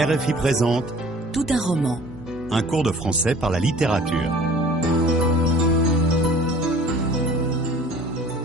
RFI présente Tout un roman. un cours de français par la littérature.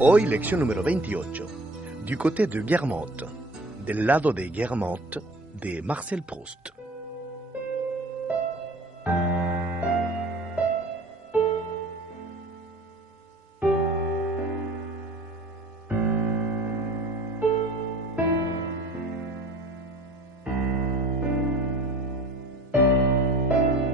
Hoy lección número 28. Du côté de Guermantes. Del lado de Guermantes de Marcel Proust.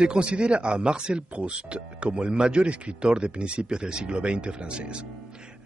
Se considera a Marcel Proust como el mayor escritor de principios del siglo XX francés.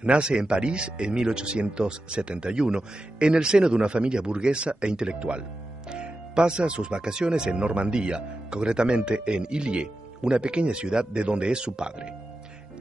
Nace en París en 1871 en el seno de una familia burguesa e intelectual. Pasa sus vacaciones en Normandía, concretamente en Illiers, una pequeña ciudad de donde es su padre.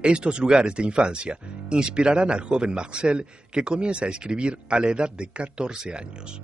Estos lugares de infancia inspirarán al joven Marcel que comienza a escribir a la edad de 14 años.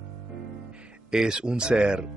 Es un ser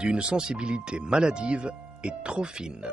d'une sensibilité maladive et trop fine,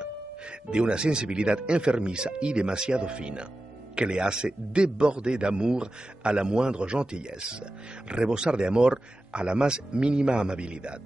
de una sensibilidad enfermiza y demasiado fina, que le hace déborder d'amour a la moindre gentillesse, rebosar de amor a la más mínima amabilidad,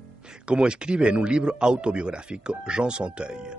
como escribe en un libro autobiográfico Jean Santeuil.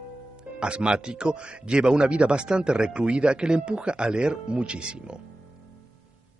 Asmático, lleva una vida bastante recluida que le empuja a leer muchísimo.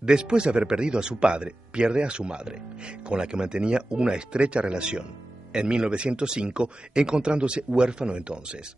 Después de haber perdido a su padre, pierde a su madre, con la que mantenía una estrecha relación en 1905, encontrándose huérfano entonces.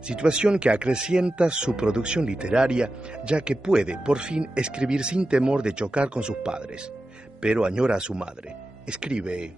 Situación que acrecienta su producción literaria, ya que puede, por fin, escribir sin temor de chocar con sus padres, pero añora a su madre. Escribe,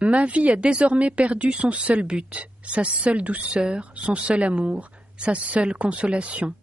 Ma vie a désormais perdu son seul but, sa seule douceur, son seul amour, sa seule consolation.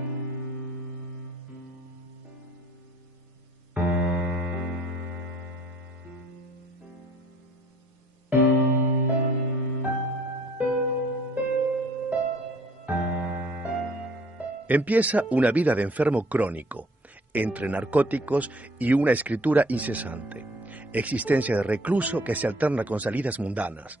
Empieza una vida de enfermo crónico, entre narcóticos y una escritura incesante, existencia de recluso que se alterna con salidas mundanas.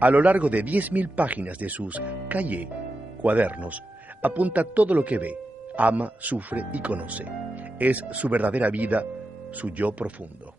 A lo largo de 10.000 páginas de sus cahiers, cuadernos, apunta todo lo que ve, ama, sufre y conoce. Es su verdadera vida, su yo profundo.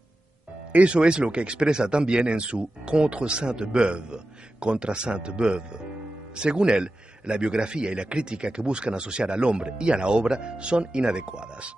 Eso es lo que expresa también en su Contre Sainte-Beuve, contra Sainte-Beuve. Según él, la biografía y la crítica que buscan asociar al hombre y a la obra son inadecuadas.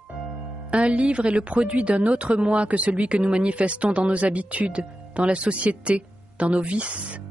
Un livre est le produit d'un autre moi que celui que nous manifestons dans nos habitudes, dans la société, dans nos vices.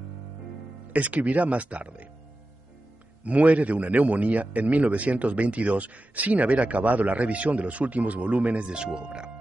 Escribirá más tarde. Muere de una neumonía en 1922 sin haber acabado la revisión de los últimos volúmenes de su obra.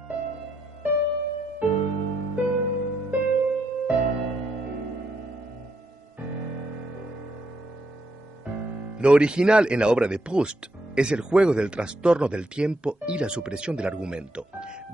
Lo original en la obra de Proust es el juego del trastorno del tiempo y la supresión del argumento,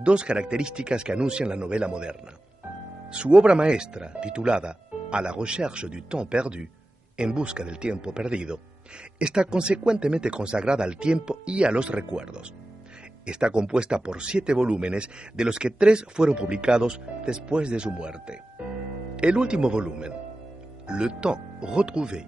dos características que anuncian la novela moderna. Su obra maestra, titulada A la recherche du temps perdu, en busca del tiempo perdido, está consecuentemente consagrada al tiempo y a los recuerdos. Está compuesta por siete volúmenes, de los que tres fueron publicados después de su muerte. El último volumen, Le temps retrouvé,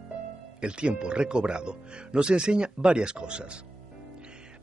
el tiempo recobrado, nos enseña varias cosas.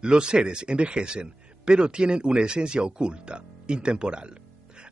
Los seres envejecen, pero tienen una esencia oculta, intemporal.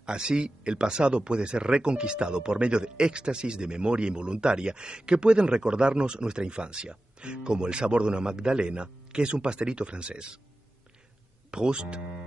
Así, el pasado puede ser reconquistado por medio de éxtasis de memoria involuntaria que pueden recordarnos nuestra infancia, como el sabor de una magdalena, que es un pastelito francés. Proust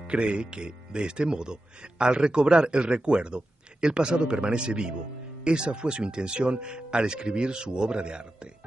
cree que, de este modo, al recobrar el recuerdo, el pasado permanece vivo. Esa fue su intención al escribir su obra de arte.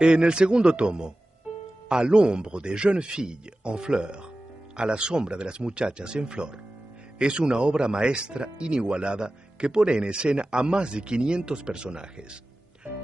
En el segundo tomo, À l'ombre des jeunes filles en fleur, a la sombra de las muchachas en flor, es una obra maestra inigualada que pone en escena a más de 500 personajes.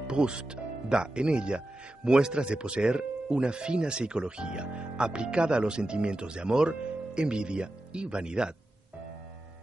Proust da en ella muestras de poseer una fina psicología aplicada a los sentimientos de amor, envidia y vanidad.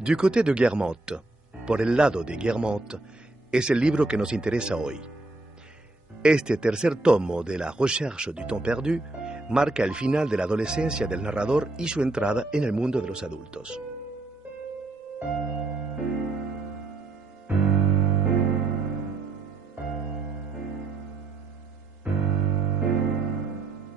Du côté de Guermantes, por el lado de Guermantes, es el libro que nos interesa hoy. Este tercer tomo de La Recherche du Temps Perdu marca el final de la adolescencia del narrador y su entrada en el mundo de los adultos.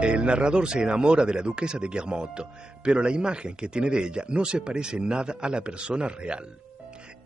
El narrador se enamora de la duquesa de Guermantes, pero la imagen que tiene de ella no se parece nada a la persona real.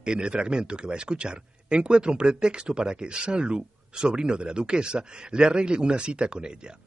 En el fragmento que va a escuchar, encuentra un pretexto para que Saint-Loup, sobrino de la duquesa, le arregle una cita con ella.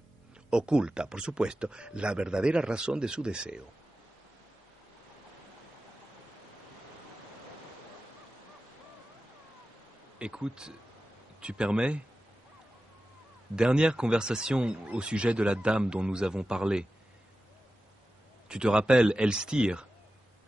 Oculta, por supuesto, la verdadera razón de su deseo. Écoute, tu permets? Dernière conversation au sujet de la dame dont nous avons parlé. Tu te rappelles Elstir,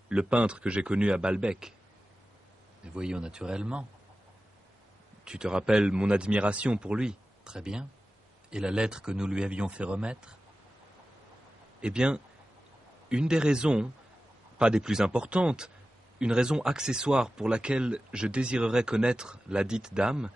le peintre que j'ai connu à Balbec? Voyons naturellement. Tu te rappelles mon admiration pour lui Très bien. Et la lettre que nous lui avions fait remettre? Eh bien, une des raisons, pas des plus importantes, une raison accessoire pour laquelle je désirerais connaître la dite dame,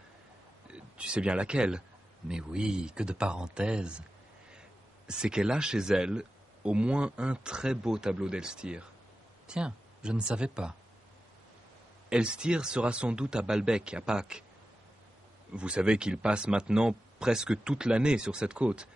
tu sais bien laquelle Mais oui, que de parenthèses. C'est qu'elle a chez elle au moins un très beau tableau d'Elstir. Tiens, je ne savais pas. Elstir sera sans doute à Balbec, à Pâques. Vous savez qu'il passe maintenant presque toute l'année sur cette côte.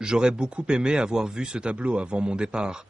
J'aurais beaucoup aimé avoir vu ce tableau avant mon départ.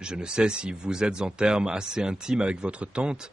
Je ne sais si vous êtes en termes assez intimes avec votre tante.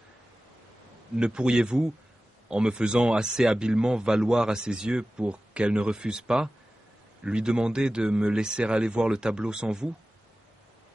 Ne pourriez-vous, en me faisant assez habilement valoir à ses yeux pour qu'elle ne refuse pas, lui demander de me laisser aller voir le tableau sans vous,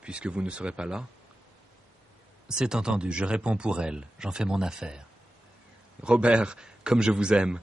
puisque vous ne serez pas là? C'est entendu, je réponds pour elle, j'en fais mon affaire. Robert, comme je vous aime.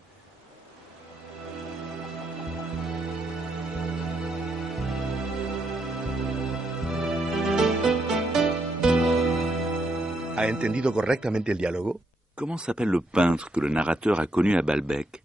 ¿Ha entendido correctamente el diálogo? Comment s'appelle le peintre que le narrateur a connu à Balbec?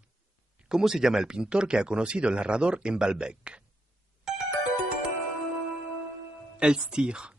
¿Cómo se llama el pintor que ha conocido el narrador en Balbec? Elstir.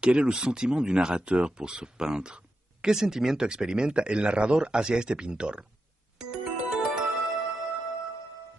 Quel est le sentiment du narrateur pour ce peintre? ¿Qué sentimiento experimenta el narrador hacia este pintor?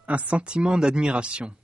Un sentiment d'admiration.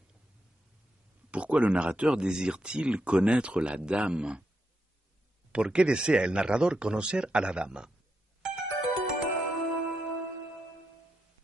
Pourquoi le narrateur désire-t-il connaître la dame? ¿Por qué desea el narrador conocer a la dama?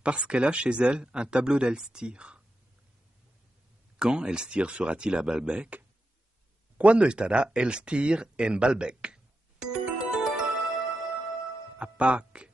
Parce qu'elle a chez elle un tableau d'Elstir. Quand Elstir sera-t-il à Balbec? ¿Cuándo estará Elstir en Balbec? À Pâques.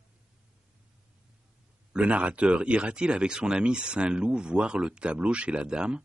Le narrateur ira-t-il avec son ami Saint-Loup voir le tableau chez la dame?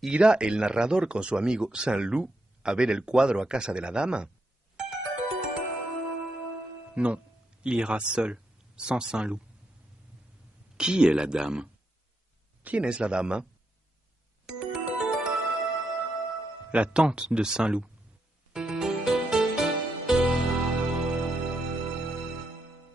¿Irá el narrador con su amigo Saint-Loup a ver el cuadro a casa de la dama? Non, il ira seul, sans Saint-Loup. Qui est la dame? ¿Quién es la dama? La tante de Saint-Loup.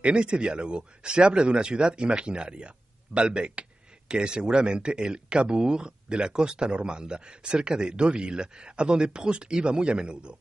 En este diálogo se habla de una ciudad imaginaria, Balbec, que es seguramente el Cabourg de la costa normanda, cerca de Deauville, a donde Proust iba muy a menudo.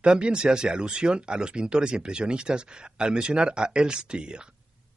También se hace alusión a los pintores impresionistas al mencionar a Elstir,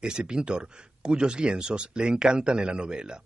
ese pintor cuyos lienzos le encantan en la novela.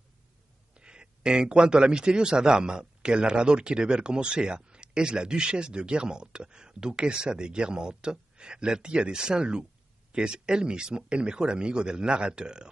En cuanto a la misteriosa dama que el narrador quiere ver como sea, es la Duchesse de Guermantes, duquesa de Guermantes, la tía de Saint-Loup, que es él mismo el mejor amigo del narrateur,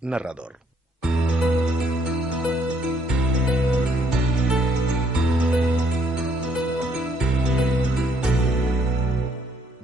narrador.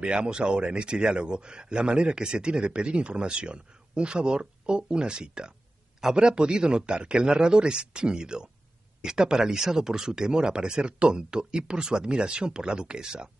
Veamos ahora en este diálogo la manera que se tiene de pedir información, un favor o una cita. Habrá podido notar que el narrador es tímido. Está paralizado por su temor a parecer tonto y por su admiración por la duquesa.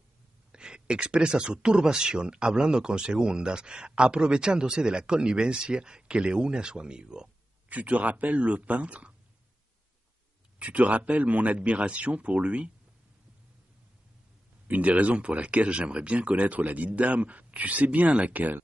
Expresa su turbación hablando con segundas, aprovechándose de la connivencia que le une a su amigo. Tu te rappelles le peintre? Tu te rappelles mon admiration pour lui? Une des raisons pour laquelle j'aimerais bien connaître la dite dame, tu sais bien laquelle.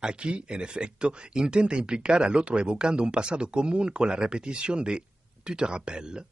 Aquí, en efecto, intenta implicar al otro evocando un pasado común con la repetición de ¿Tu te rappelles?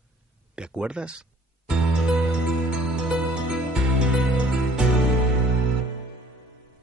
¿Te acuerdas?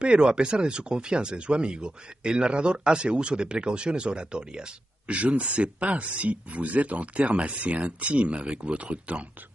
Pero a pesar de su confianza en su amigo, el narrador hace uso de precauciones oratorias. Je ne sais pas si vous êtes en termes assez intimes avec votre tante.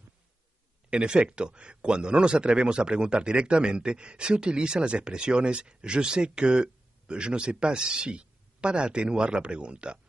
En efecto, cuando no nos atrevemos a preguntar directamente, se utilizan las expresiones je sais que, je ne sais pas si, para atenuar la pregunta.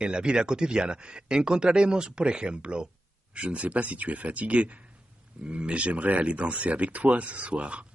En la vida cotidiana encontraremos, por ejemplo, Je ne sais pas si tu es fatigué, mais j'aimerais aller danser avec toi ce soir.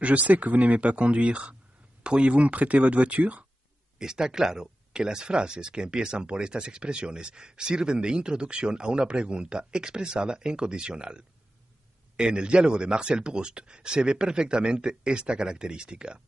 Je sais que vous n'aimez pas conduire. Pourriez-vous me prêter votre voiture? Está claro que las frases que empiezan por estas expresiones sirven de introducción a una pregunta expresada en condicional. En el diálogo de Marcel Proust se ve perfectamente esta característica.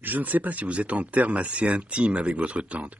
Je ne sais pas si vous êtes en termes assez intimes avec votre tante.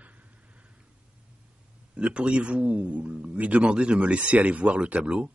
Ne pourriez-vous lui demander de me laisser aller voir le tableau?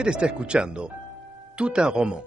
Usted está escuchando Tout un roman,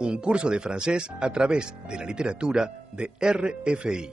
un curso de francés a través de la literatura de RFI.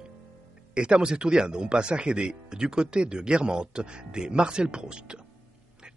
Estamos estudiando un pasaje de Du côté de Guermantes de Marcel Proust.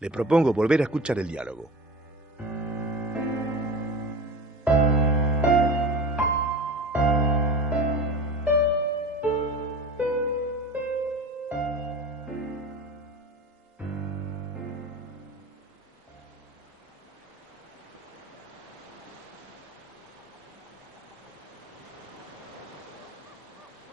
Le propongo volver a escuchar el diálogo.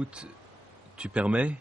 Écoute, tu permets?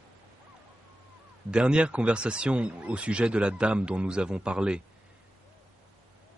Dernière conversation au sujet de la dame dont nous avons parlé.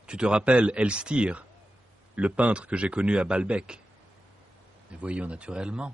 Tu te rappelles Elstir, le peintre que j'ai connu à Balbec? Et voyons naturellement.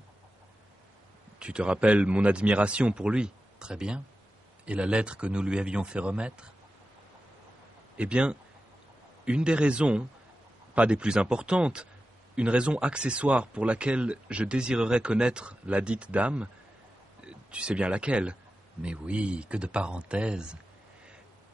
Tu te rappelles mon admiration pour lui? Très bien. Et la lettre que nous lui avions fait remettre? Eh bien, une des raisons, pas des plus importantes, une raison accessoire pour laquelle je désirerais connaître la dite dame, tu sais bien laquelle, Mais oui, que de parenthèses.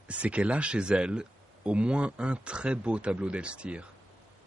c'est qu'elle a chez elle au moins un très beau tableau d'Elstir.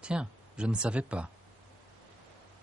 Tiens, je ne savais pas.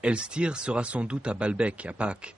Elstir sera sans doute à Balbec, à Pâques.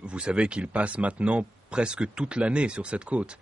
Vous savez qu'il passe maintenant presque toute l'année sur cette côte.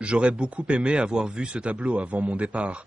J'aurais beaucoup aimé avoir vu ce tableau avant mon départ.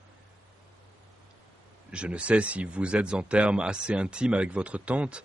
Je ne sais si vous êtes en termes assez intimes avec votre tante.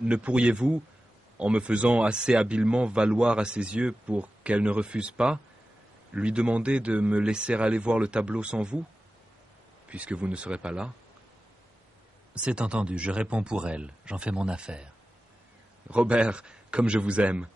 Ne pourriez-vous, en me faisant assez habilement valoir à ses yeux pour qu'elle ne refuse pas, lui demander de me laisser aller voir le tableau sans vous, puisque vous ne serez pas là? C'est entendu, je réponds pour elle. J'en fais mon affaire. Robert, comme je vous aime.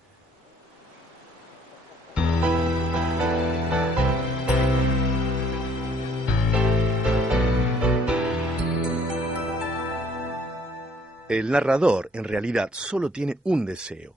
El narrador en realidad solo tiene un deseo,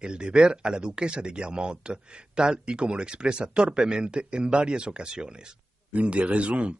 el de ver a la duquesa de Guermantes, tal y como lo expresa torpemente en varias ocasiones. Une des raisons,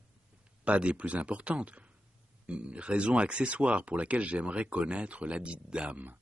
pas des plus importantes, une raison accessoire pour laquelle j'aimerais connaître la dite dame.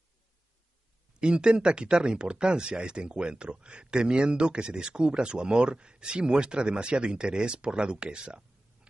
Intenta quitarle importancia a este encuentro, temiendo que se descubra su amor si muestra demasiado interés por la duquesa.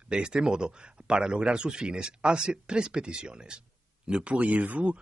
De este modo, para lograr sus fines, hace tres peticiones. Ne pourriez-vous,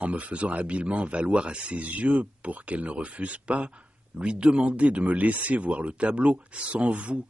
en me faisant habilement valoir à ses yeux pour qu'elle ne refuse pas, lui demander de me laisser voir le tableau sans vous,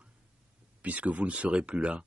puisque vous ne serez plus là?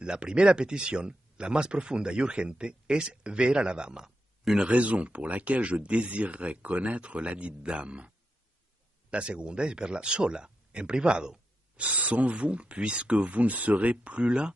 La primera petición, la más profunda y urgente, es ver a la dama. Une raison pour laquelle je désirerais connaître la dite dame. La segunda es verla sola, en privado. Sans vous, puisque vous ne serez plus là?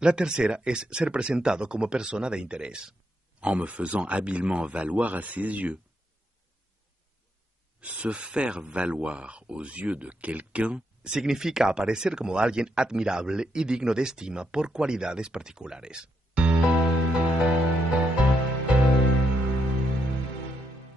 La tercera es ser presentado como persona de interés. en me faisant habilement valoir à ses yeux. Se faire valoir aux yeux de quelqu'un, Significa aparecer como alguien admirable y digno de estima por cualidades particulares.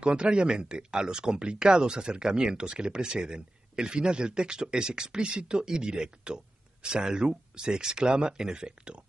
Contrariamente a los complicados acercamientos que le preceden, el final del texto es explícito y directo. Saint-Loup se exclama en efecto.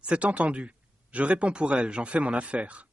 C'est entendu. Je réponds pour elle, j'en fais mon affaire.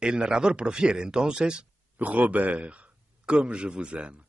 El narrador profiere entonces Robert, comme je vous aime.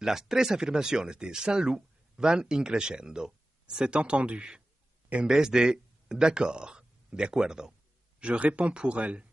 las tres afirmaciones de Saint-Loup van increciendo. C'est entendu. En vez de d'accord, de acuerdo. Je réponds pour elle.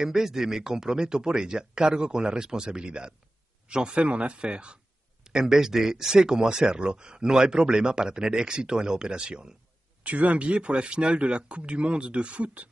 En vez de me comprometo por ella, cargo con la responsabilidad. J'en fais mon affaire. En vez de sé cómo hacerlo, no hay problema para tener éxito en la operación. Tu veux un billet pour la finale de la Coupe du Monde de foot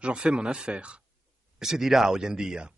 J'en fais mon affaire. Se dirá hoy en día.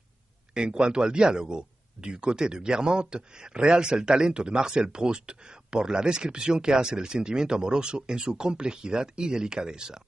En cuanto al diálogo, du côté de Guermantes, realza el talento de Marcel Proust por la descripción que hace del sentimiento amoroso en su complejidad y delicadeza.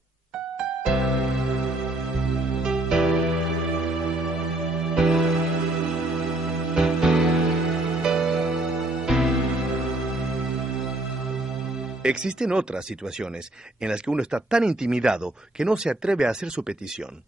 Existen otras situaciones en las que uno está tan intimidado que no se atreve a hacer su petición.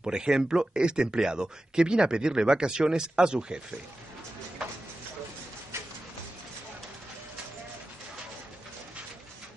Por ejemplo, este empleado que viene a pedirle vacaciones a su jefe.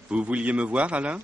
Vous vouliez me voir, Alain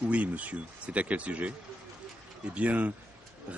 Oui, monsieur. C'est à quel sujet Eh bien,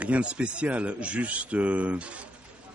rien de spécial, juste euh,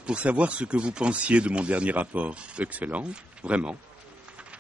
pour savoir ce que vous pensiez de mon dernier rapport. Excellent, vraiment.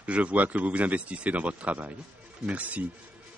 Je vois que vous vous investissez dans votre travail. Merci.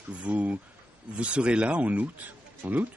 Vous vous serez là en août? En août?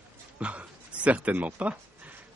Certainement pas.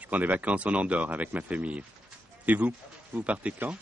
Je prends des vacances en Andorre avec ma famille. Et vous? Vous partez quand?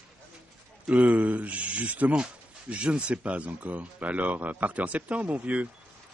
Euh, justement, je ne sais pas encore. Alors, euh, partez en septembre, mon vieux.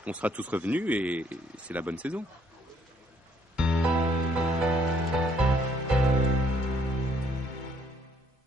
On sera tous revenus et c'est la bonne saison.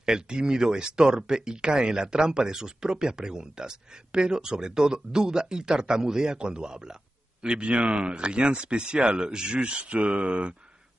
El tímido es torpe y cae en la trampa de sus propias preguntas, pero sobre todo duda y tartamudea cuando habla. Eh bien, rien de spécial, juste euh,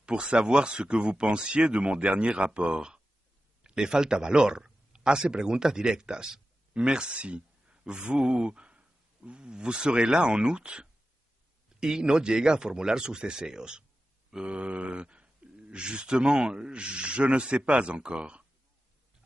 pour savoir ce que vous pensiez de mon dernier rapport. Le falta valor. Hace preguntas directas. Merci. Vous vous serez là en août? Y no llega a formular sus deseos. Euh, justement, je ne sais pas encore.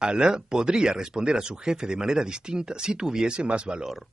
Alain podría responder a su jefe de manera distinta si tuviese más valor.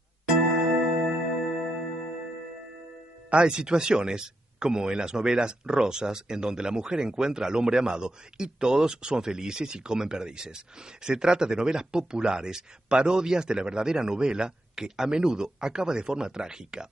Hay situaciones, como en las novelas rosas, en donde la mujer encuentra al hombre amado y todos son felices y comen perdices. Se trata de novelas populares, parodias de la verdadera novela que a menudo acaba de forma trágica.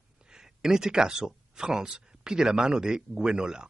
En este caso, Franz pide la mano de Gwenola.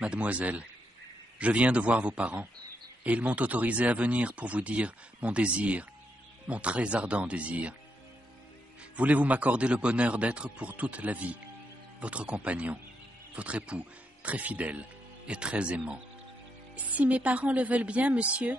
Mademoiselle, je viens de voir vos parents, et ils m'ont autorisé à venir pour vous dire mon désir, mon très ardent désir. Voulez-vous m'accorder le bonheur d'être pour toute la vie votre compagnon, votre époux, très fidèle et très aimant? Si mes parents le veulent bien, monsieur,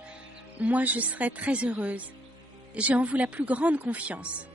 moi je serai très heureuse. J'ai en vous la plus grande confiance.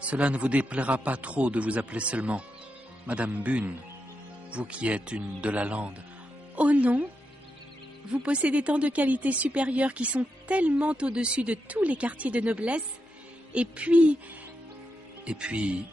Cela ne vous déplaira pas trop de vous appeler seulement Madame Bune, vous qui êtes une de la lande. Oh non Vous possédez tant de qualités supérieures qui sont tellement au-dessus de tous les quartiers de noblesse. Et puis, Et puis,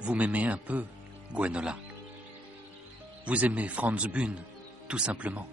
vous m'aimez un peu, Gwenola. Vous aimez Franz Bune, tout simplement.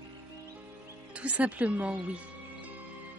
tout simplement, oui.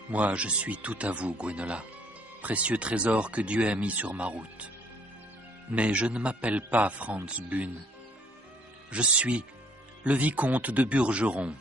Moi, je suis tout à vous, Gwenola, précieux trésor que Dieu a mis sur ma route. Mais je ne m'appelle pas Franz Bune. Je suis le vicomte de Burgeron,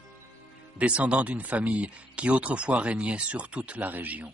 descendant d'une famille qui autrefois régnait sur toute la région.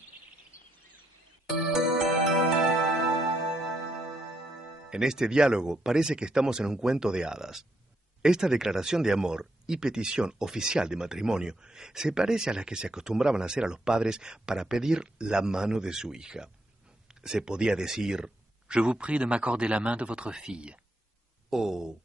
En este diálogo parece que estamos en un cuento de hadas. Esta declaración de amor y petición oficial de matrimonio se parece a las que se acostumbraban a hacer a los padres para pedir la mano de su hija. Se podía decir, Je vous prie de m'accorder la main de votre fille. o,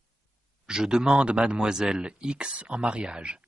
Je demande mademoiselle X en mariage.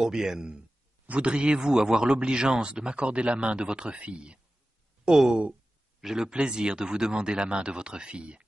O bien, Voudriez-vous avoir l'obligeance de m'accorder la main de votre fille? O, J'ai le plaisir de vous demander la main de votre fille.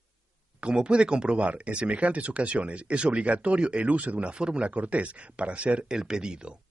como puede comprobar, en semejantes ocasiones es obligatorio el uso de una fórmula cortés para hacer el pedido.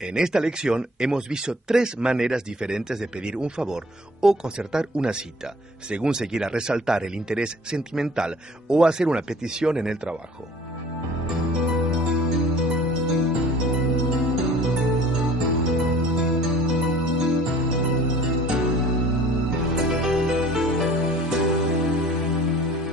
En esta lección hemos visto tres maneras diferentes de pedir un favor o concertar una cita, según se quiera resaltar el interés sentimental o hacer una petición en el trabajo.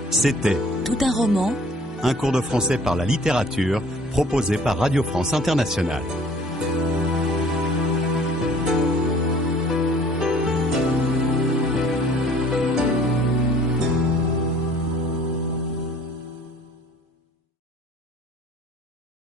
C'était Tout un roman un cours de français par la littérature proposé par Radio France Internationale.